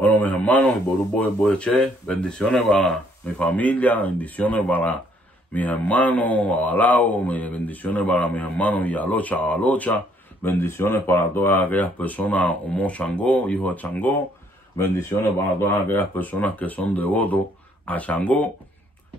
Bueno, mis hermanos, Borubo Boeche, bendiciones para mi familia, bendiciones para mis hermanos, Abalao, bendiciones para mis hermanos y Alocha, Abalocha, bendiciones para todas aquellas personas, Homo Changó, hijo de Changó, bendiciones para todas aquellas personas que son devotos a Changó,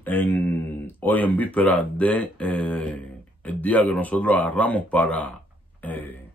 en, hoy en víspera de eh, el día que nosotros agarramos para eh,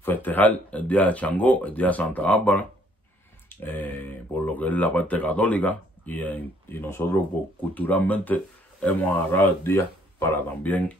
festejar el día de Changó, el día de Santa Bárbara, eh, por lo que es la parte católica, y, nosotros pues, culturalmente hemos agarrado el día para también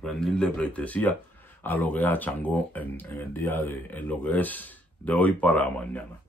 rendirle pleitesía a lo que es a Changó en, el día de, en lo que es de hoy para mañana.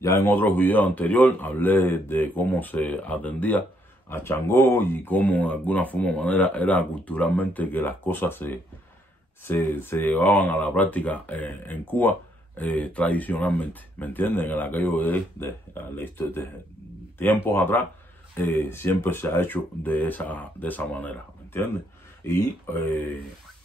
Ya en otros videos anteriores hablé de cómo se atendía a Changó y cómo de alguna forma manera era culturalmente que las cosas se, se, llevaban a la práctica eh, en Cuba eh, tradicionalmente, ¿me entienden? En aquello de, de, de tiempos atrás eh, siempre se ha hecho de esa, de esa manera, ¿me entiendes? Y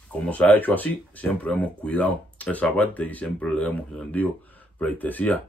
como se ha hecho así, siempre hemos cuidado esa parte y siempre le hemos rendido pleitesía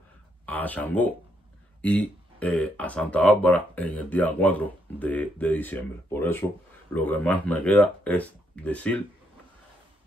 a Changó y eh, a Santa Bárbara en el día 4 de, diciembre. Por eso lo que más me queda es decir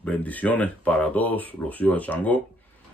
bendiciones para todos los hijos de Changó,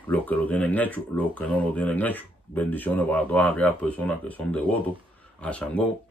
los que lo tienen hecho, los que no lo tienen hecho. Bendiciones para todas aquellas personas que son devotos a Changó,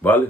¿vale?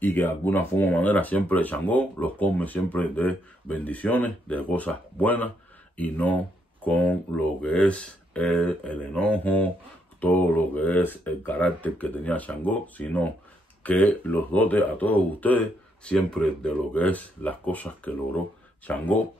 Y que de alguna forma o manera siempre Changó los come siempre de bendiciones, de cosas buenas y no con lo que es el, enojo, todo lo que es el carácter que tenía Changó, sino que los dote a todos ustedes siempre de lo que es las cosas que logró Changó,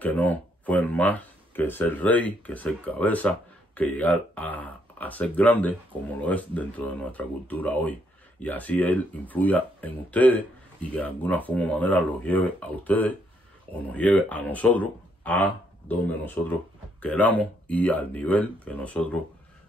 que no fueron más que ser rey, que ser cabeza, que llegar a, ser grande como lo es dentro de nuestra cultura hoy. Y así él influya en ustedes y que de alguna forma manera los lleve a ustedes o nos lleve a nosotros a donde nosotros queramos y al nivel que nosotros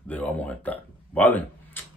debamos estar. ¿Vale?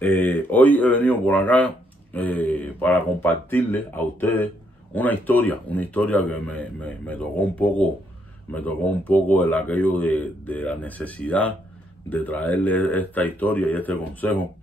Eh, hoy he venido por acá eh, para compartirles a ustedes una historia, una historia que me, tocó un poco, me tocó un poco el aquello de, la necesidad de traerles esta historia y este consejo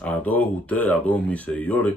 a todos ustedes, a todos mis seguidores,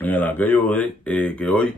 en el aquello de eh, que hoy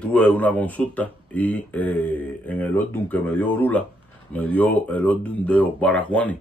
tuve una consulta y en el orden que me dio Rula, me dio el orden de Osvara Juani.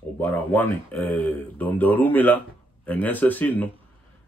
O Baraguani, eh, donde Orúmila, en ese signo,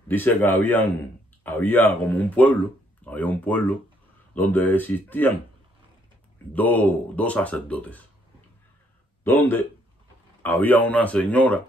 dice que habían, había como un pueblo, había un pueblo donde existían dos, dos sacerdotes, donde había una señora,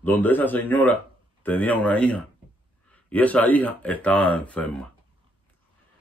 donde esa señora tenía una hija y esa hija estaba enferma.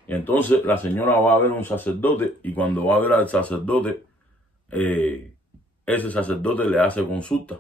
Y entonces la señora va a ver un sacerdote y cuando va a ver al sacerdote, eh, ese sacerdote le hace consulta.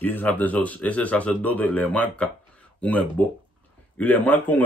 Y ese sacerdote, le marca un esbo. Y le marca un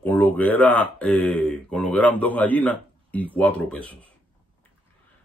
con lo que era, eh, con lo que eran dos gallinas y cuatro pesos.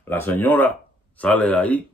La señora sale de ahí,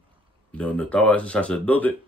de donde estaba ese sacerdote,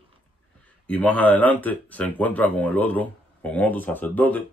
y más adelante se encuentra con el otro, con otro sacerdote,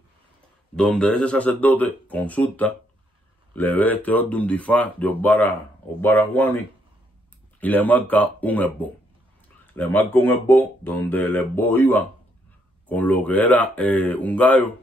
donde ese sacerdote consulta, le ve este orden difá de Obara, Obara Juani, y le marca un esbo. Le marca un esbo donde el esbo iba con lo que era eh, un gallo,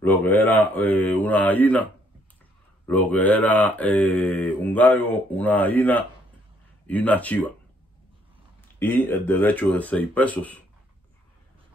lo que era eh, una gallina, lo que era eh, un gallo, una gallina y una chiva. Y el derecho de seis pesos.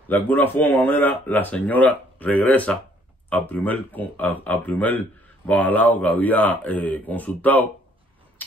De alguna forma la señora regresa al primer, al, primer babalao que había consultado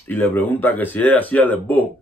y le pregunta que si ella hacía el esbo,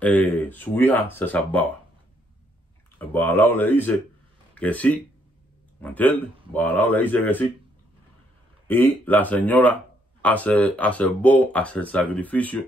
eh, su hija se salvaba. El babalao le dice que sí, ¿me entiendes? El le dice que sí. Y la señora hace, hace bo, hace sacrificio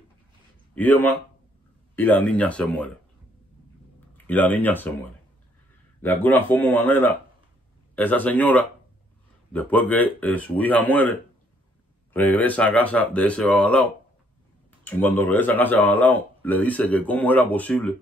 y demás, y la niña se muere. Y la niña se muere. De alguna forma o manera, esa señora, después que eh, su hija muere, regresa a casa de ese babalao y cuando regresa a casa lado, le dice que cómo era posible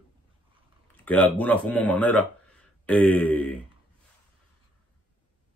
que de alguna forma o manera, eh,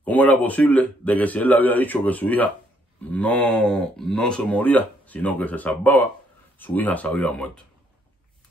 cómo era posible de que si él le había dicho que su hija no, no se moría, sino que se salvaba, su hija se había muerto.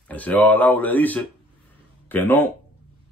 Ese lado le dice que no,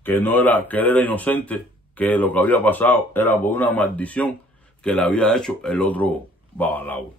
que no era, que él era inocente, que lo que había pasado era por una maldición que le había hecho el otro babalao.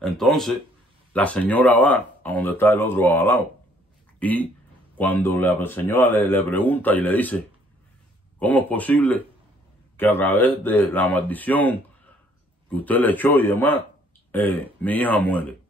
Entonces, la señora va a donde está el otro babalao y cuando la señora le pregunta y le dice, ¿cómo es posible que a través de la maldición que usted le echó y demás, eh, mi hija muere?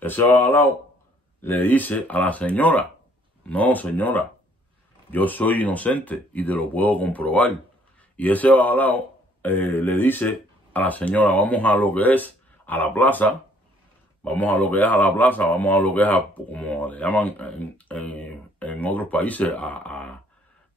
Ese babalao le dice a la señora, no señora, yo soy inocente y te lo puedo comprobar. Y ese babalao eh, le dice a la señora, vamos a lo que es a la plaza, vamos a lo que es a la plaza, vamos a lo que es, como le llaman en, otros países, a,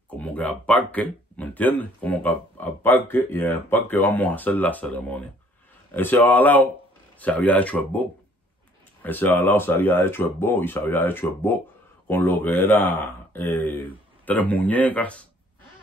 como que al parque, ¿me entiendes? Como que al, parque y en el parque vamos a hacer la ceremonia. Ese babalao se había hecho el bo. Ese babalao se había hecho el bo y se había hecho el bo con lo que era eh, tres muñecas.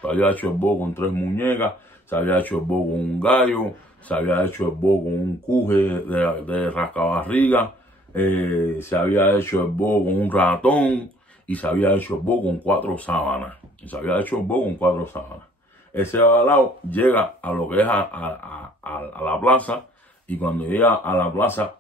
Se había hecho el bo con tres muñecas. Se había hecho el bo con un gallo se había hecho el bo con un cuje de, de rascabarriga, eh, se había hecho el bo con un ratón y se había hecho el bo con cuatro sábanas. Se había hecho el bo con cuatro sábanas. Ese balao llega a lo que es a, la plaza y cuando llega a la plaza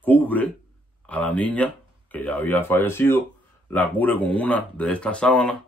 cubre a la niña que ya había fallecido, la cubre con una de estas sábanas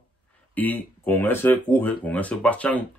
y con ese cuje, con ese pachán,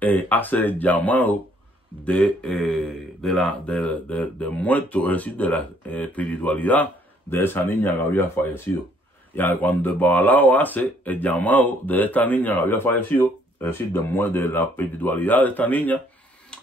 eh, hace el llamado de, eh, de la, de, de, muerto, es decir, de la eh, espiritualidad de esa niña que había fallecido. Y cuando el babalao hace el llamado de esta niña que había fallecido, es decir, de, la espiritualidad de esta niña,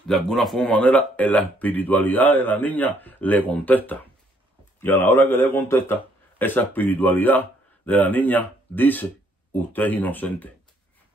de alguna forma manera, la espiritualidad de la niña le contesta. Y a la hora que le contesta, esa espiritualidad de la niña dice, usted es inocente.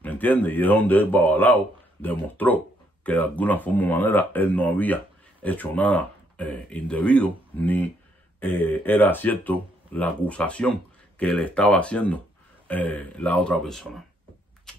¿Me entiende? Y es donde el babalao demostró que de alguna forma o manera él no había hecho nada eh, indebido, ni eh, era cierto la acusación que le estaba haciendo eh, la otra persona.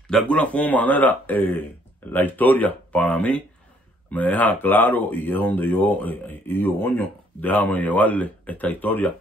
De alguna forma manera, la historia para mí me deja claro y es donde yo digo, coño, déjame llevarle esta historia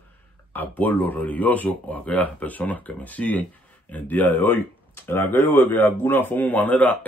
al pueblo religioso o a aquellas personas que me siguen el día de hoy. En aquello de que de alguna forma manera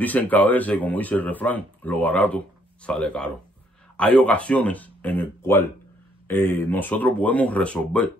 Dicen que a veces, como dice el refrán, lo barato sale caro. Hay ocasiones en el cual eh, nosotros podemos resolver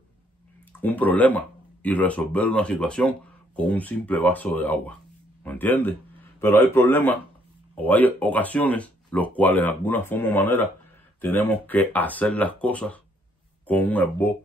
un problema y resolver una situación con un simple vaso de agua. ¿Me entiendes? Pero hay problemas o hay ocasiones los cuales de alguna forma o manera tenemos que hacer las cosas con un herbo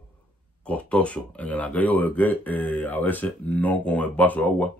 costoso. En el aquello de que eh, a veces no con el vaso de agua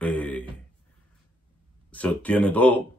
eh, se obtiene todo.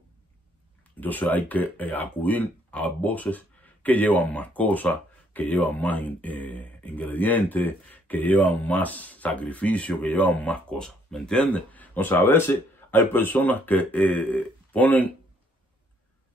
Entonces hay que eh, acudir a voces que llevan más cosas, que llevan más eh, ingredientes, que llevan más sacrificio, que llevan más cosas. ¿Me entiendes? Entonces a veces hay personas que eh, ponen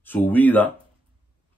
su vida,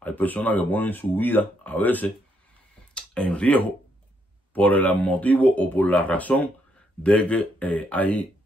hay personas que ponen su vida a veces en riesgo por el motivo o por la razón de que hay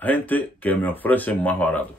gente que me ofrecen más barato.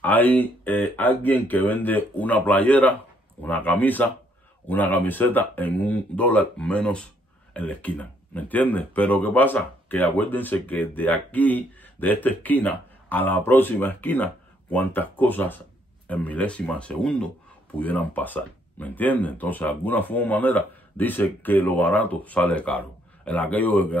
Hay eh, alguien que vende una playera, una camisa, una camiseta en un dólar menos en la esquina. ¿Me entiendes? Pero ¿qué pasa? Que acuérdense que de aquí, de esta esquina a la próxima esquina, cuántas cosas en milésimas de segundo pudieran pasar. ¿Me entiendes? Entonces, de alguna forma manera, dice que lo barato sale caro en aquello de que de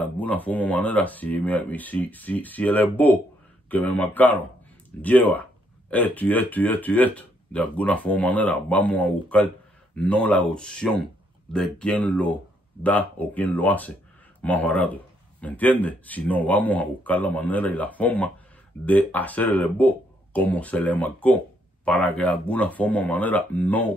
alguna forma manera, si, si, si, si el esbo que me marcaron lleva esto y esto y esto y esto, de alguna forma manera vamos a buscar no la opción de quién lo da o quién lo hace más barato, ¿me entiendes? Sino vamos a buscar la manera y la forma de hacer el esbo como se le marcó para que de alguna forma o manera no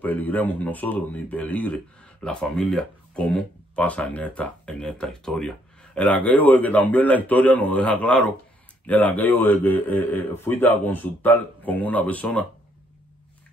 peligremos nosotros ni peligre la familia como pasa en esta, en esta historia. El aquello de que también la historia nos deja claro, el aquello de que eh, eh, fuiste a consultar con una persona,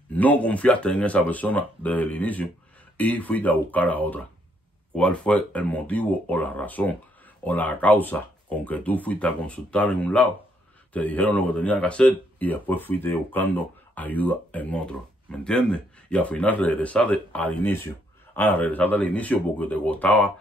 no confiaste en esa persona desde el inicio y fuiste a buscar a otra. ¿Cuál fue el motivo o la razón o la causa con que tú fuiste a consultar en un lado? Te dijeron lo que tenía que hacer y después fuiste buscando ayuda en otro. ¿Me entiendes? Y al final regresaste al inicio a regresar al inicio porque te costaba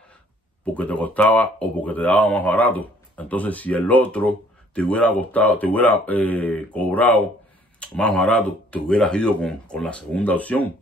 porque te costaba o porque te daba más barato. Entonces, si el otro te hubiera costado, te hubiera eh, cobrado más barato, te hubieras ido con, la segunda opción.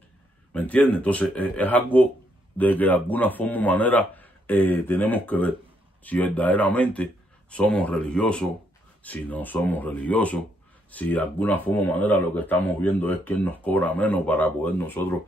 ¿Me entiendes? Entonces, eh, es algo de que de alguna forma o manera eh, tenemos que ver si verdaderamente somos religiosos, si no somos religiosos, si de alguna forma o manera lo que estamos viendo es que nos cobra menos para poder nosotros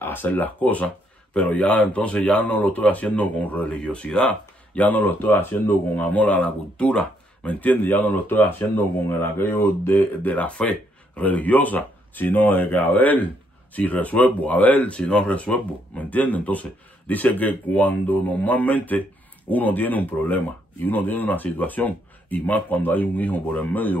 hacer las cosas, pero ya entonces ya no lo estoy haciendo con religiosidad, ya no lo estoy haciendo con amor a la cultura, ¿me entiendes? Ya no lo estoy haciendo con el aquello de, de la fe religiosa, sino de que a ver si resuelvo, a ver si no resuelvo, ¿me entiendes? Entonces, dice que cuando normalmente uno tiene un problema y uno tiene una situación, y más cuando hay un hijo por el medio,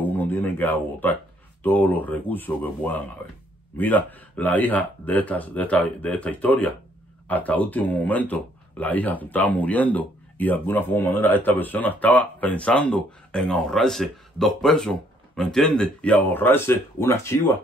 uno tiene que agotar todos los recursos que puedan haber. Mira, la hija de esta, de esta, de esta historia, hasta último momento, la hija estaba muriendo y de alguna forma manera esta persona estaba pensando en ahorrarse dos pesos, ¿me entiendes? Y ahorrarse una chiva,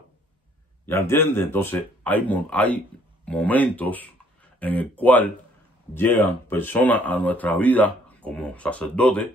¿ya entiendes? Entonces hay, hay momentos en el cual llegan personas a nuestra vida como sacerdotes,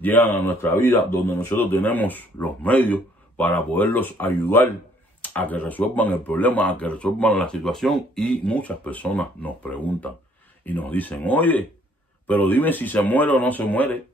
llegan a nuestra vida donde nosotros tenemos los medios para poderlos ayudar a que resuelvan el problema, a que resuelvan la situación y muchas personas nos preguntan y nos dicen, oye, pero dime si se muere o no se muere,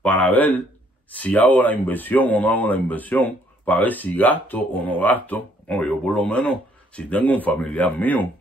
para ver si hago la inversión o no hago la inversión, para ver si gasto o no gasto. O yo por lo menos, si tengo un familiar mío,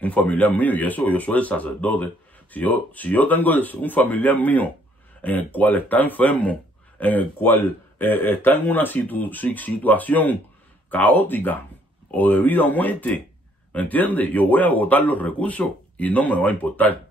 un familiar mío, y eso yo soy el sacerdote, si yo, si yo tengo un familiar mío en el cual está enfermo, en el cual eh, está en una situación caótica o de vida o muerte, ¿me entiendes? Yo voy a agotar los recursos y no me va a importar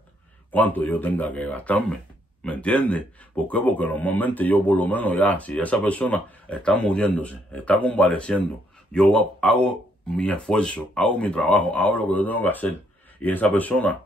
cuánto yo tenga que gastarme. ¿Me entiendes? ¿Por qué? Porque normalmente yo por lo menos ya, si esa persona está muriéndose, está convaleciendo, yo hago mi esfuerzo, hago mi trabajo, hago lo que yo tengo que hacer. Y esa persona,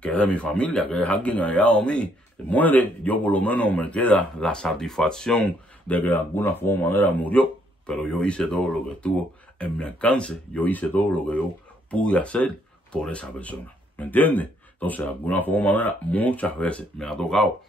que es de mi familia, que es alguien allegado a mí, muere, yo por lo menos me queda la satisfacción de que de alguna forma manera murió, pero yo hice todo lo que estuvo en mi alcance, yo hice todo lo que yo pude hacer por esa persona. ¿Me entiendes? Entonces, de alguna forma manera, muchas veces me ha tocado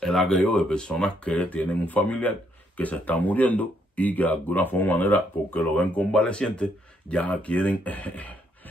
el aquello de personas que tienen un familiar que se está muriendo y que de alguna forma manera, porque lo ven convaleciente, ya quieren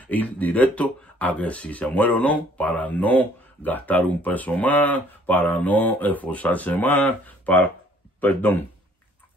ir directo a que si se muere o no, para no gastar un peso más, para no esforzarse más, para, perdón,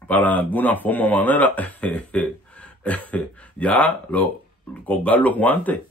para de alguna forma manera ya lo, colgar los guantes.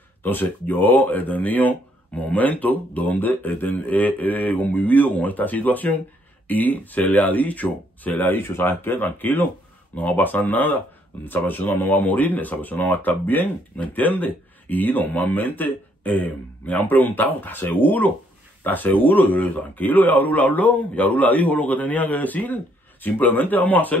Entonces, yo he tenido momentos donde he, convivido con esta situación y se le ha dicho, se le ha dicho, ¿sabes qué? Tranquilo, no va a pasar nada, esa persona no va a morir, esa persona va a estar bien, ¿me entiendes? Y normalmente eh, me han preguntado, ¿estás seguro? ¿Estás seguro? yo le digo, tranquilo, y Arula habló, y Arula dijo lo que tenía que decir. Simplemente vamos a hacer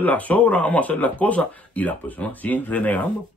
las obras, vamos a hacer las cosas, y las personas siguen renegando.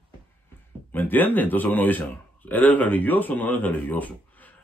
¿Me entiendes? Entonces uno dice, ¿eres religioso o no eres religioso?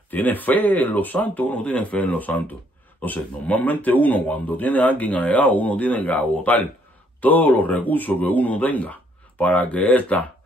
Tiene fe en los santos, uno tiene fe en los santos. Entonces, normalmente uno cuando tiene a alguien allegado, uno tiene que agotar todos los recursos que uno tenga para que esta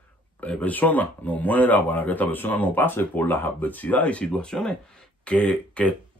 eh, persona no muera, para que esta persona no pase por las adversidades y situaciones que,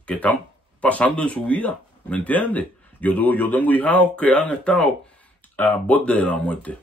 están pasando en su vida. ¿Me entiendes? Yo, yo tengo hijados que han estado a borde de la muerte.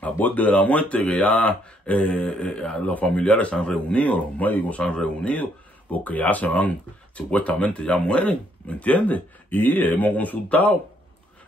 A borde de la muerte, que ya eh, eh, los familiares se han reunido, los médicos se han reunido porque ya se van, supuestamente ya mueren, ¿me entiendes? Y hemos consultado,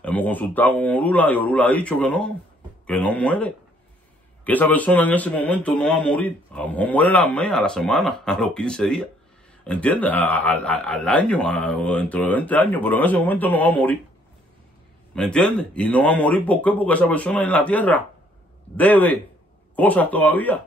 hemos consultado con Orula y Orula ha dicho que no, que no muere. Que esa persona en ese momento no va a morir. A lo mejor muere la mes, a la semana, a los 15 días. ¿Entiendes? al año, dentro de 20 años, pero en ese momento no va a morir. ¿Me entiendes? Y no va a morir ¿por qué? Porque esa persona en la tierra debe cosas todavía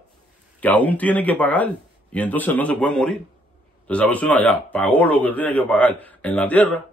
que aún tiene que pagar. Y entonces no se puede morir esa persona ya pagó lo que tiene que pagar en la tierra,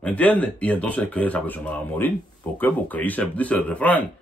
¿me entiendes? Y entonces que esa persona va a morir. ¿Por qué? Porque dice, dice el refrán,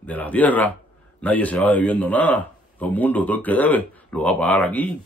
de la tierra nadie se va debiendo nada. Todo el mundo, todo el que debe, lo va a pagar aquí.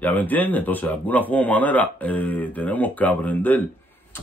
¿Ya me entiendes? Entonces, de alguna forma manera, eh, tenemos que aprender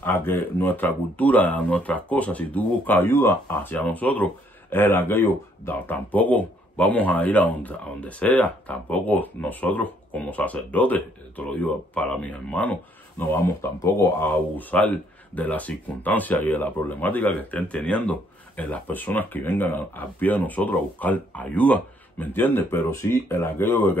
a que nuestra cultura, a nuestras cosas, si tú buscas ayuda hacia nosotros, es aquello, tampoco vamos a ir a donde sea. Tampoco nosotros como sacerdotes, esto lo digo para mis hermanos, no vamos tampoco a abusar de las circunstancias y de la problemática que estén teniendo en las personas que vengan al pie de nosotros a buscar ayuda, ¿me entiendes? Pero sí en aquello que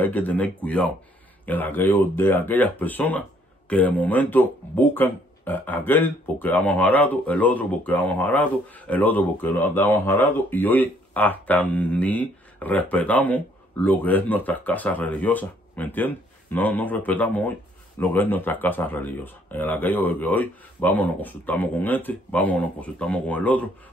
hay que tener cuidado, en aquello de aquellas personas que de momento buscan aquel porque va más barato, el otro porque va más barato, el otro porque da más barato y hoy hasta ni respetamos lo que es nuestras casas religiosas, ¿me entiendes? No, no respetamos hoy lo que es nuestras casas religiosas. En aquello de que hoy vamos, nos consultamos con este, vamos, nos consultamos con el otro,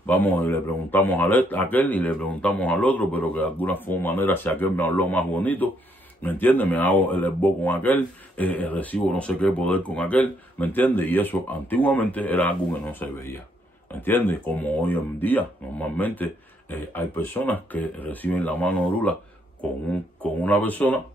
vamos y le preguntamos a aquel y le preguntamos al otro, pero que de alguna forma manera si aquel me habló más bonito, ¿me entiendes? Me hago el esbo con aquel, eh, eh, recibo no sé qué poder con aquel, ¿me entiendes? Y eso antiguamente era algo que no se veía, ¿me entiendes? Como hoy en día, normalmente eh, hay personas que reciben la mano de Lula con, con una persona,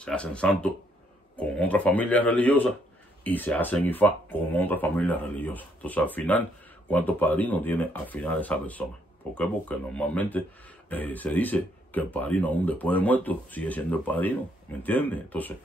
se hacen santos con otra familia religiosa y se hacen IFA con otra familia religiosa. Entonces al final, ¿cuántos padrinos tiene al final esa persona? ¿Por qué? Porque normalmente eh, se dice que el padrino aún después de muerto sigue siendo el padrino, ¿me entiendes? Entonces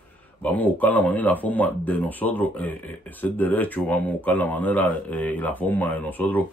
vamos a buscar la manera, la forma de nosotros eh, eh, ser derecho, vamos a buscar la manera y la forma de nosotros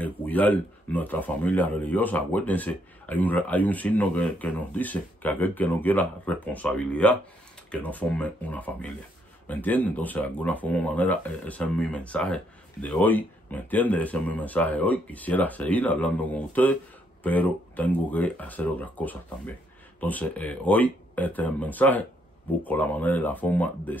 cuidar nuestra familia religiosa. Acuérdense, hay un, hay un signo que, que nos dice que aquel que no quiera responsabilidad, que no forme una familia. ¿Me entiendes? Entonces, de alguna forma o manera, e-, ese es mi mensaje de hoy. ¿Me entiendes? Ese es mi mensaje de hoy. Quisiera seguir hablando con ustedes, pero tengo que hacer otras cosas también. Entonces, eh, hoy este es el mensaje. Busco la manera y la forma de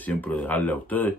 siempre dejarle a ustedes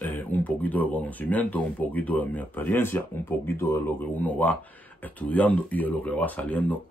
eh, un poquito de conocimiento, un poquito de mi experiencia, un poquito de lo que uno va estudiando y de lo que va saliendo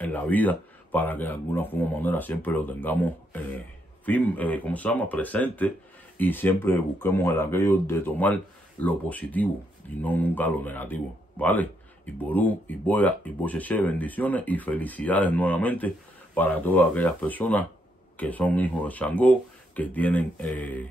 en la vida para que de alguna forma manera siempre lo tengamos eh, eh, ¿cómo se llama? presente y siempre busquemos el aquello de tomar lo positivo y no nunca lo negativo, ¿vale? Y Ború, y Boya, y Bocheche, bendiciones y felicidades nuevamente para todas aquellas personas que son hijos de Changó, que tienen, eh,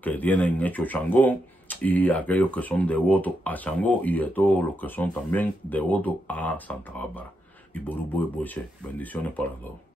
que tienen hecho Changó y aquellos que son devotos a Changó y de todos los que son también devotos a Santa Bárbara. Y Ború, Boya, bendiciones para todos.